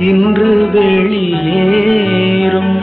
இன்று வெளியேறும்.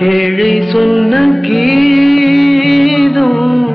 ஏழை சொன்ன கீதும்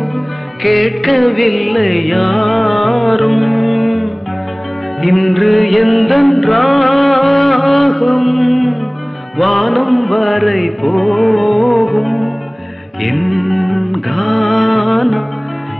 கேட்கவில்லை யாரும் இன்று எந்த ராகம் வானம் வரை போகும். என் கானம்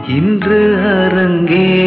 இன்று அரங்கே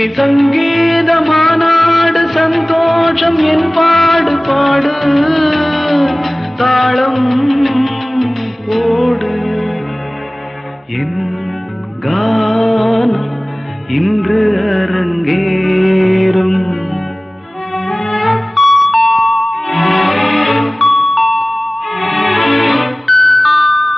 നിസംഗീ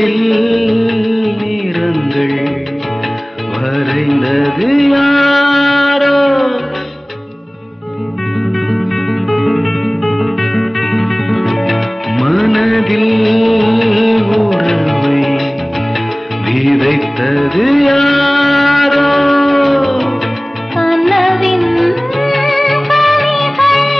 மனதில்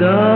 गंगा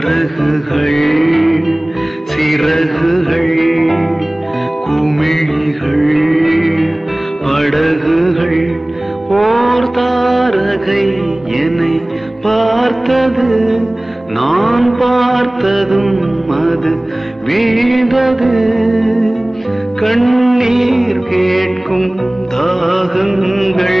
கண்ணீர் கேட்கும் தாகங்கள்.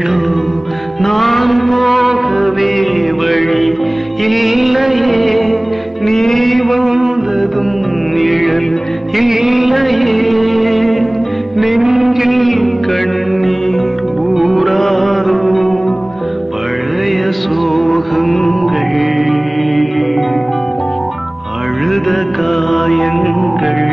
ரணங்களோ நான் போகவே வழி இல்லை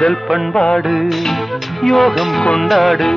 காதல் பண்பாடு யோகம் கொண்டாடு.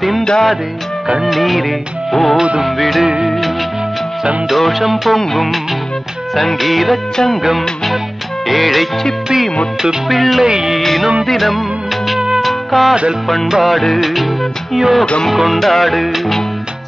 சிந்தாதே கண்ணீரே போதும் விடு. சந்தோஷம் பொங்கும் சங்கீத சங்கம் ஏழை சிப்பி முத்து பிள்ளை ஈனும் தினம். காதல் பண்பாடு யோகம் கொண்டாடு.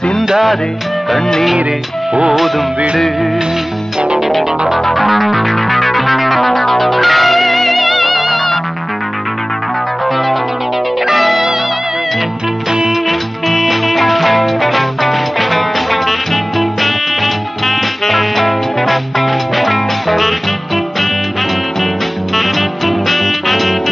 சிந்தாதே கண்ணீரே போதும் விடு.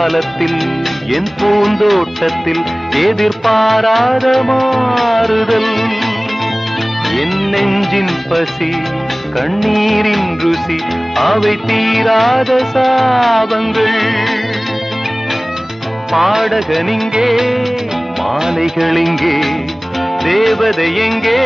காலத்தில் என் பூந்தோட்டத்தில் எதிர்பாராத மாறுதல். என் நெஞ்சின் பசி கண்ணீரின் ருசி அவை தீராத சாபங்கள். பாடகனிங்கே மாலைகளிங்கே தேவதை எங்கே?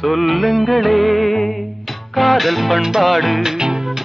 சொல்லுங்களே. காதல் பண்பாடு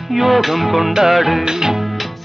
யோகம் கொண்டாடு.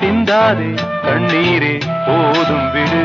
சிந்தாதே கண்ணீரே போதும் விடு.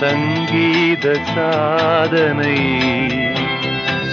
சங்கீத சாதனை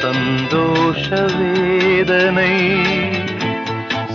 சந்தோஷ வேதனை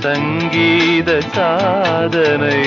சங்கீத சாதனை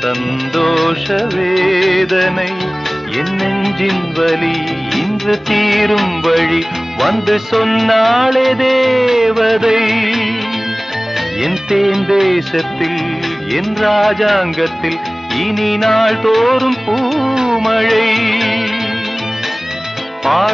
சந்தோஷ வேதனை என் நெஞ்சின் வலி இன்று தீரும் வழி வந்து சொன்னாளே தேவதை. என் தேன் தேசத்தில் என் ராஜாங்கத்தில் இனி நாள் தோறும் பூ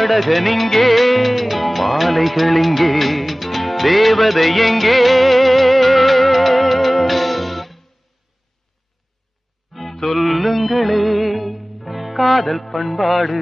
நாடகனிங்கே மாலைகள் இங்கே தேவதை எங்கே சொல்லுங்களே காதல் பண்பாடு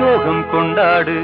யோகம் கொண்டாடு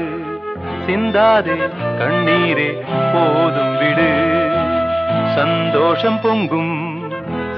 சிந்தாதே கண்ணீரே போதும் விடு. சந்தோஷம் பொங்கும்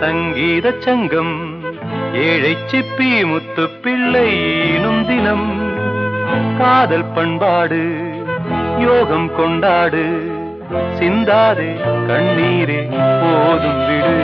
சங்கீத சங்கம் ஏழை சிப்பி முத்து பிள்ளை தினம். காதல் பண்பாடு யோகம் கொண்டாடு சிந்தாதே கண்ணீரே போதும் விடு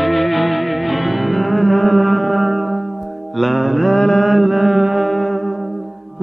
லா லா லா லா லா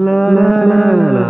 லா லா லா லா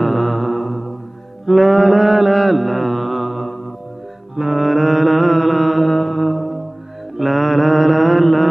லா லா லா லா லா லா la la la la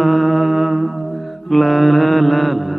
la la la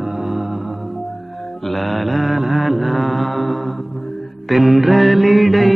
தென்றலிடை.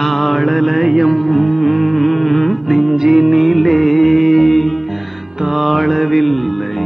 தாளலயம் நெஞ்சினிலே. தாழவில்லை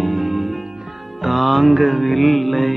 தாங்கவில்லை.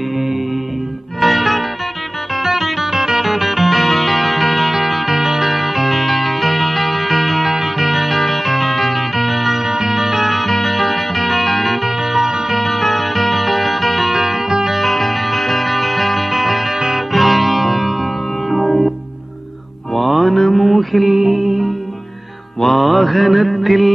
வாகனத்தில்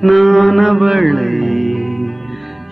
நான் அவளை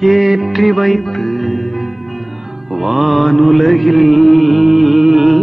ஏற்றி வைத்து வானுலகில்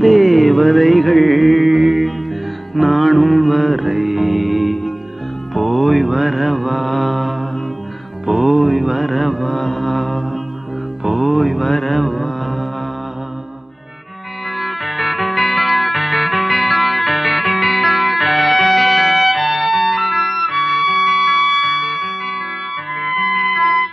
தேவதைகள் நானும் வரை போய் வரவா போய் வரவா போய் வரவா.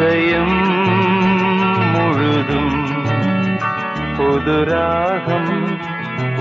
இதயம் முழுதும் புதுராகம்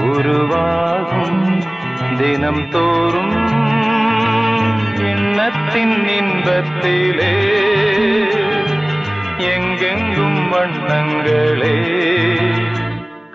உருவாகும் தினம் தோறும் எண்ணத்தின் இன்பத்திலே எங்கெங்கும் வண்ணங்களே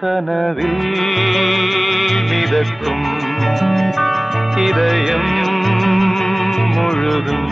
கனவில் மிதக்கும் இதயம் முழுதும்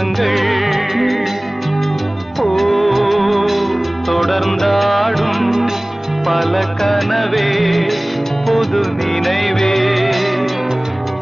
சுகங்கள் ஓ தொடர்ந்தாடும் பல கனவே புது நினைவே.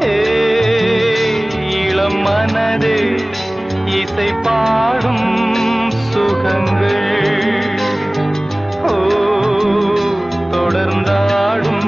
ஏ இளம் மனதே இசை பாடும் சுகங்கள் ஓ தொடர்ந்தாடும்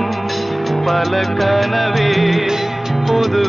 பல கனவே புது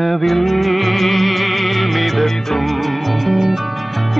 கனவில் மிதக்கும்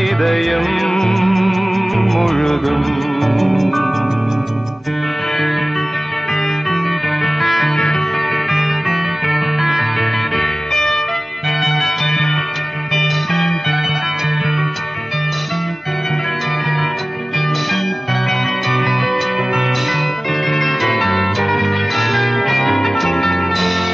இதயம் முழுதும்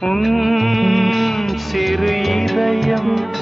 உன் சிறு இதயம்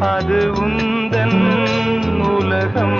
அது உந்தன் உலகம்.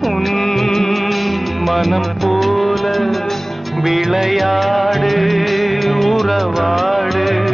உன் மனம் போல விளையாடு உறவாடு.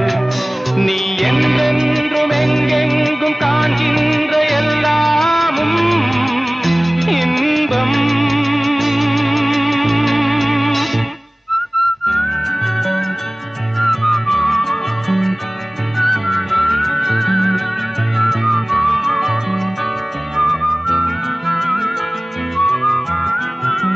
நீ என்னென்றும் எங்கெங்கும் காண்கின்ற